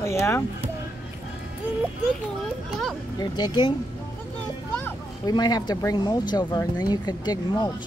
Oh yeah? You're digging? We might have to bring mulch over and then you could dig mulch.